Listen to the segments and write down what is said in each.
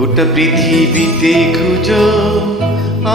গোটা পৃথিবীতে খুঁজো,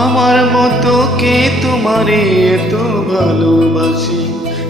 আমার মতো কে তোমারে এত ভালোবাসে?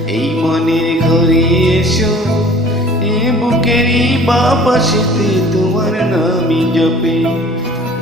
এই মনের ঘরে এসো, এ বুকেরই বাপাশেতে তোমার নামই জপে।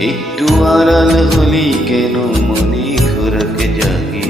একটু আড়াল হলেই কেন মনে খোরাক জাগে?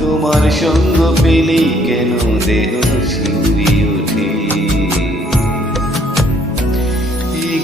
তোমার সঙ্গ পেলেই কেন দেহ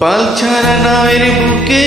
পাল ছাড়া নায়ের বুকে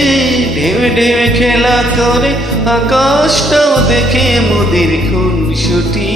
ঢেউ ঢেউ খেলা করে, আকাশটাও দেখে মোদের খুন ছুটি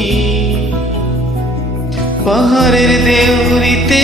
পাহাড়ের দেউরিতে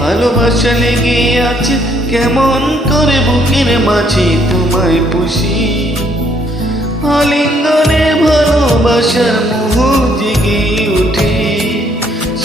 ভালোবাসা লেগে আছে, কেমন করে বুকের মাঝে তোমায় পুষি। আলিঙ্গনে ভালোবাসার মোহ জেগে উঠে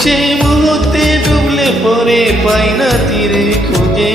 সেই মুহূর্তে ডুবলে পরে পাই না তীরে খুঁজে।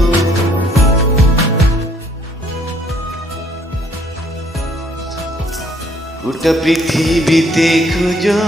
গোটা পৃথিবীতে খুঁজো।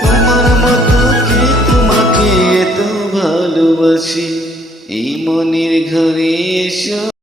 তোমার মতো কে তোমাকে এত ভালোবাসি? এই মনের ঘরে এসো।